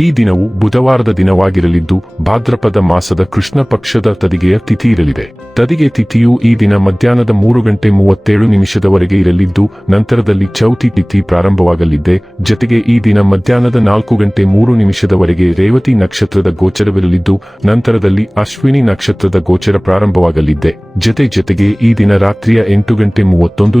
ಈ ದಿನವು ಬುಧವಾರದ ದಿನವಾಗಿರಲಿದ್ದು, ಭಾದ್ರಪದ ಮಾಸದ ಕೃಷ್ಣ ಪಕ್ಷದ ತದಿಗೆಯ ತಿಥಿ ಇರಲಿದೆ. ತದಿಗೆ ತಿಥಿಯು ಈ ದಿನ ಮಧ್ಯಾಹ್ನದ ಮೂರು ಗಂಟೆ ಮೂವತ್ತೇಳು ನಿಮಿಷದವರೆಗೆ ಇರಲಿದ್ದು, ನಂತರದಲ್ಲಿ ಚೌತಿ ತಿಥಿ ಪ್ರಾರಂಭವಾಗಲಿದೆ. ಜತೆಗೆ ಈ ದಿನ ಮಧ್ಯಾಹ್ನದ ನಾಲ್ಕು ಗಂಟೆ ಮೂರು ನಿಮಿಷದವರೆಗೆ ರೇವತಿ ನಕ್ಷತ್ರದ ಗೋಚರವಿರಲಿದ್ದು, ನಂತರದಲ್ಲಿ ಅಶ್ವಿನಿ ನಕ್ಷತ್ರದ ಗೋಚರ ಪ್ರಾರಂಭವಾಗಲಿದೆ. ಜತೆ ಜತೆಗೆ ಈ ದಿನ ರಾತ್ರಿಯ ಎಂಟು ಗಂಟೆ ಮೂವತ್ತೊಂದು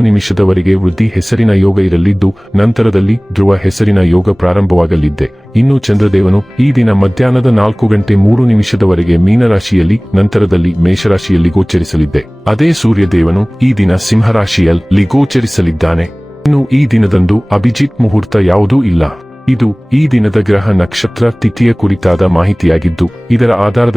ನಿಮಿಷದವರೆಗೆ ವೃದ್ಧಿ ಹೆಸರಿನ ಯೋಗ ಇರಲಿದ್ದು, ನಂತರದಲ್ಲಿ ಧ್ರುವ ಹೆಸರಿನ ಯೋಗ ಪ್ರಾರಂಭವಾಗಲಿದೆ. ಇನ್ನು ಚಂದ್ರದೇವನು ಈ ದಿನ ಮಧ್ಯಾಹ್ನದ ನಾಲ್ಕು ಗಂಟೆ ಮೂರು ನಿಮಿಷದವರೆಗೆ ಮೀನರಾಶಿಯಲ್ಲಿ, ನಂತರದಲ್ಲಿ ಮೇಷರಾಶಿಯಲ್ಲಿ ಗೋಚರಿಸಲಿದ್ದೆ. ಅದೇ ಸೂರ್ಯದೇವನು ಈ ದಿನ ಸಿಂಹರಾಶಿಯಲ್ಲಿ ಗೋಚರಿಸಲಿದ್ದಾನೆ. ಇನ್ನು ಈ ದಿನದಂದು ಅಭಿಜಿತ್ ಮುಹೂರ್ತ ಯಾವುದೂ ಇಲ್ಲ. ಇದು ಈ ದಿನದ ಗ್ರಹ ನಕ್ಷತ್ರ ತಿಥಿಯ ಕುರಿತಾದ ಮಾಹಿತಿಯಾಗಿದ್ದು, ಇದರ ಆಧಾರದ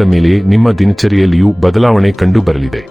ಮೇಲೆ ನಿಮ್ಮ ದಿನಚರಿಯಲ್ಲಿಯೂ ಬದಲಾವಣೆ ಕಂಡುಬರಲಿದೆ.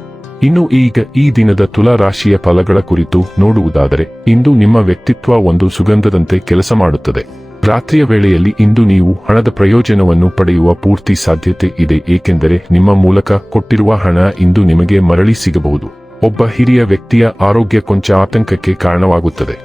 ಇನ್ನು ಈಗ ಈ ದಿನದ ತುಲಾ ರಾಶಿಯ ಫಲಗಳ ಕುರಿತು ನೋಡುವುದಾದರೆ, ಇಂದು ನಿಮ್ಮ ವ್ಯಕ್ತಿತ್ವ ಒಂದು ಸುಗಂಧದಂತೆ ಕೆಲಸ ಮಾಡುತ್ತದೆ. ರಾತ್ರಿಯ ವೇಳೆಯಲ್ಲಿ ಇಂದು ನೀವು ಹಣದ ಪ್ರಯೋಜನವನ್ನು ಪಡೆಯುವ ಪೂರ್ತಿ ಸಾಧ್ಯತೆ ಇದೆ, ಏಕೆಂದರೆ ನಿಮ್ಮ ಮೂಲಕ ಕೊಟ್ಟಿರುವ ಹಣ ಇಂದು ನಿಮಗೆ ಮರಳಿ ಸಿಗಬಹುದು. ಒಬ್ಬ ಹಿರಿಯ ವ್ಯಕ್ತಿಯ ಆರೋಗ್ಯ ಕೊಂಚ ಆತಂಕಕ್ಕೆ ಕಾರಣವಾಗುತ್ತದೆ.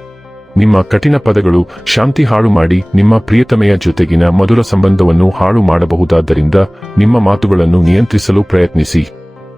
ನಿಮ್ಮ ಕಠಿಣ ಪದಗಳು ಶಾಂತಿ ಹಾಳು ಮಾಡಿ ನಿಮ್ಮ ಪ್ರಿಯತಮೆಯ ಜೊತೆಗಿನ ಮಧುರ ಸಂಬಂಧವನ್ನು ಹಾಳು ಮಾಡಬಹುದಾದ್ದರಿಂದ ನಿಮ್ಮ ಮಾತುಗಳನ್ನು ನಿಯಂತ್ರಿಸಲು ಪ್ರಯತ್ನಿಸಿ.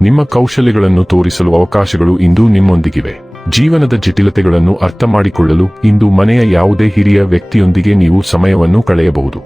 ನಿಮ್ಮ ಕೌಶಲ್ಯಗಳನ್ನು ತೋರಿಸಲು ಅವಕಾಶಗಳು ಇಂದು ನಿಮ್ಮೊಂದಿಗಿವೆ. ಜೀವನದ ಜಟಿಲತೆಗಳನ್ನು ಅರ್ಥ ಮಾಡಿಕೊಳ್ಳಲು ಇಂದು ಮನೆಯ ಯಾವುದೇ ಹಿರಿಯ ವ್ಯಕ್ತಿಯೊಂದಿಗೆ ನೀವು ಸಮಯವನ್ನು ಕಳೆಯಬಹುದು.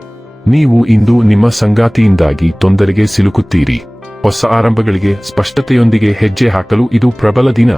ನೀವು ಇಂದು ನಿಮ್ಮ ಸಂಗಾತಿಯಿಂದಾಗಿ ತೊಂದರೆಗೆ ಸಿಲುಕುತ್ತೀರಿ. ಹೊಸ ಆರಂಭಗಳಿಗೆ ಸ್ಪಷ್ಟತೆಯೊಂದಿಗೆ ಹೆಜ್ಜೆ ಹಾಕಲು ಇದು ಪ್ರಬಲ ದಿನ.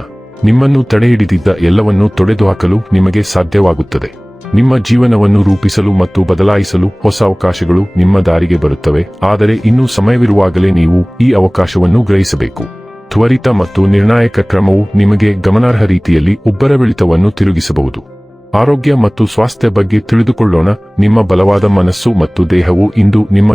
ನಿಮ್ಮನ್ನು ತಡೆಹಿಡಿದಿದ್ದ ಎಲ್ಲವನ್ನೂ ತೊಡೆದುಹಾಕಲು ನಿಮಗೆ ಸಾಧ್ಯವಾಗುತ್ತದೆ. ನಿಮ್ಮ ಜೀವನವನ್ನು ರೂಪಿಸಲು ಮತ್ತು ಬದಲಾಯಿಸಲು ಹೊಸ ಅವಕಾಶಗಳು ನಿಮ್ಮ ದಾರಿಗೆ ಬರುತ್ತವೆ. ಆದರೆ ಇನ್ನೂ ಸಮಯವಿರುವಾಗಲೇ ನೀವು ಈ ಅವಕಾಶವನ್ನು ಗ್ರಹಿಸಬೇಕು. ತ್ವರಿತ ಮತ್ತು ನಿರ್ಣಾಯಕ ಕ್ರಮವು ನಿಮಗೆ ಗಮನಾರ್ಹ ರೀತಿಯಲ್ಲಿ ಉಬ್ಬರವಿಳಿತವನ್ನು ತಿರುಗಿಸಬಹುದು. ಆರೋಗ್ಯ ಮತ್ತು ಸ್ವಾಸ್ಥ್ಯ ಬಗ್ಗೆ ತಿಳಿದುಕೊಳ್ಳೋಣ, ನಿಮ್ಮ ಬಲವಾದ ಮನಸ್ಸು ಮತ್ತು ದೇಹವು ಇಂದು ನಿಮ್ಮ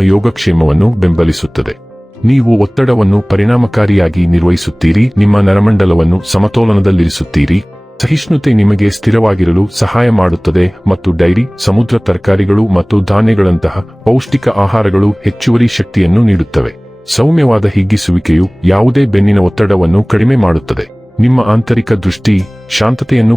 ಯೋಗಕ್ಷೇಮವನ್ನು ಬೆಂಬಲಿಸುತ್ತದೆ. ನೀವು ಒತ್ತಡವನ್ನು ಪರಿಣಾಮಕಾರಿಯಾಗಿ ನಿರ್ವಹಿಸುತ್ತೀರಿ, ನಿಮ್ಮ ನರಮಂಡಲವನ್ನು ಸಮತೋಲನದಲ್ಲಿರಿಸುತ್ತೀರಿ. ಸಹಿಷ್ಣುತೆ ನಿಮಗೆ ಸ್ಥಿರವಾಗಿರಲು ಸಹಾಯ ಮಾಡುತ್ತದೆ ಮತ್ತು ಡೈರಿ, ಸಮುದ್ರ ತರಕಾರಿಗಳು ಮತ್ತು ಧಾನ್ಯಗಳಂತಹ ಪೌಷ್ಟಿಕ ಆಹಾರಗಳು ಹೆಚ್ಚುವರಿ ಶಕ್ತಿಯನ್ನು ನೀಡುತ್ತವೆ. ಸೌಮ್ಯವಾದ ಹಿಗ್ಗಿಸುವಿಕೆಯು ಯಾವುದೇ ಬೆನ್ನಿನ ಒತ್ತಡವನ್ನು ಕಡಿಮೆ ಮಾಡುತ್ತದೆ. ನಿಮ್ಮ ಆಂತರಿಕ ದೃಷ್ಟಿ ಶಾಂತತೆಯನ್ನು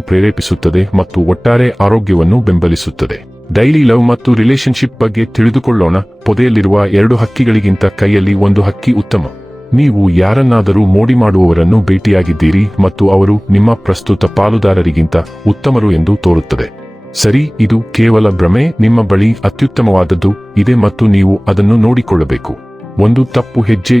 ಪ್ರೇರೇಪಿಸುತ್ತದೆ ಮತ್ತು ಒಟ್ಟಾರೆ ಆರೋಗ್ಯವನ್ನು ಬೆಂಬಲಿಸುತ್ತದೆ. ಡೈಲಿ ಲವ್ ಮತ್ತು ರಿಲೇಶನ್ಶಿಪ್ ಬಗ್ಗೆ ತಿಳಿದುಕೊಳ್ಳೋಣ. ಪೊದೆಯಲ್ಲಿರುವ ಎರಡು ಹಕ್ಕಿಗಳಿಗಿಂತ ಕೈಯಲ್ಲಿ ಒಂದು ಹಕ್ಕಿ ಉತ್ತಮ. ನೀವು ಯಾರನ್ನಾದರೂ ಮೋಡಿ ಮಾಡುವವರನ್ನು ಭೇಟಿಯಾಗಿದ್ದೀರಿ ಮತ್ತು ಅವರು ನಿಮ್ಮ ಪ್ರಸ್ತುತ ಪಾಲುದಾರರಿಗಿಂತ ಉತ್ತಮರು ಎಂದು ತೋರುತ್ತದೆ. ಸರಿ, ಇದು ಕೇವಲ ಭ್ರಮೆ, ನಿಮ್ಮ ಬಳಿ ಅತ್ಯುತ್ತಮವಾದದ್ದು ಇದೆ ಮತ್ತು ನೀವು ಅದನ್ನು ನೋಡಿಕೊಳ್ಳಬೇಕು. ಒಂದು ತಪ್ಪು ಹೆಜ್ಜೆ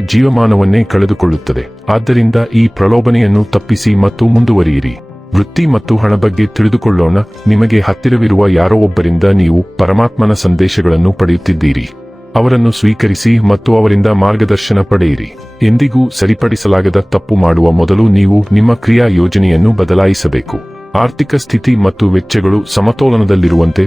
ಜೀವಮಾನವನ್ನೇ ಕಳೆದುಕೊಳ್ಳುತ್ತದೆ. ಆದ್ದರಿಂದ ಈ ಪ್ರಲೋಭನೆಯನ್ನು ತಪ್ಪಿಸಿ ಮತ್ತು ಮುಂದುವರಿಯಿರಿ. ವೃತ್ತಿ ಮತ್ತು ಹಣ ಬಗ್ಗೆ ತಿಳಿದುಕೊಳ್ಳೋಣ. ನಿಮಗೆ ಹತ್ತಿರವಿರುವ ಯಾರೋ ಒಬ್ಬರಿಂದ ನೀವು ಪರಮಾತ್ಮನ ಸಂದೇಶಗಳನ್ನು ಪಡೆಯುತ್ತಿದ್ದೀರಿ. ಅವರನ್ನು ಸ್ವೀಕರಿಸಿ ಮತ್ತು ಅವರಿಂದ ಮಾರ್ಗದರ್ಶನ ಪಡೆಯಿರಿ. ಎಂದಿಗೂ ಸರಿಪಡಿಸಲಾಗದ ತಪ್ಪು ಮಾಡುವ ಮೊದಲು ನೀವು ನಿಮ್ಮ ಕ್ರಿಯಾ ಯೋಜನೆಯನ್ನು ಬದಲಾಯಿಸಬೇಕು. ಆರ್ಥಿಕ ಸ್ಥಿತಿ ಮತ್ತು ವೆಚ್ಚಗಳು ಸಮತೋಲನದಲ್ಲಿರುವಂತೆ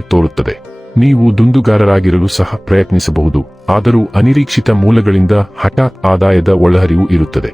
ತೋರುತ್ತದೆ. ನೀವು ದುಂದುಗಾರರಾಗಿರಲು ಸಹ ಪ್ರಯತ್ನಿಸಬಹುದು. ಆದರೂ ಅನಿರೀಕ್ಷಿತ ಮೂಲಗಳಿಂದ ಹಠಾತ್ ಆದಾಯದ ಒಳಹರಿವು ಇರುತ್ತದೆ.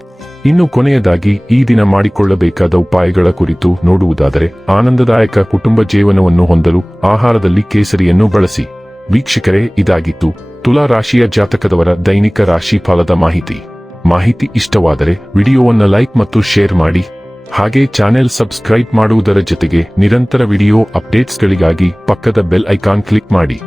ಇನ್ನು ಕೊನೆಯದಾಗಿ, ಈ ದಿನ ಮಾಡಿಕೊಳ್ಳಬೇಕಾದ ಉಪಾಯಗಳ ಕುರಿತು ನೋಡುವುದಾದರೆ, ಆನಂದದಾಯಕ ಕುಟುಂಬ ಜೀವನವನ್ನು ಹೊಂದಲು ಆಹಾರದಲ್ಲಿ ಕೇಸರಿಯನ್ನು ಬಳಸಿ. ವೀಕ್ಷಕರೇ, ಇದಾಗಿತ್ತು ತುಲಾ ರಾಶಿಯ ಜಾತಕದವರ ದೈನಿಕ ರಾಶಿ ಫಲದ ಮಾಹಿತಿ. ಮಾಹಿತಿ ಇಷ್ಟವಾದರೆ ವಿಡಿಯೋವನ್ನ ಲೈಕ್ ಮತ್ತು ಶೇರ್ ಮಾಡಿ. ಹಾಗೆ ಚಾನೆಲ್ ಸಬ್ಸ್ಕ್ರೈಬ್ ಮಾಡುವುದರ ಜೊತೆಗೆ ನಿರಂತರ ವಿಡಿಯೋ ಅಪ್ಡೇಟ್ಸ್ಗಳಿಗಾಗಿ ಪಕ್ಕದ ಬೆಲ್ ಐಕಾನ್ ಕ್ಲಿಕ್ ಮಾಡಿ.